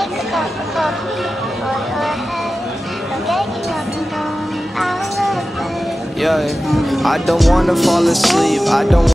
i. Yeah, I don't wanna fall asleep. I don't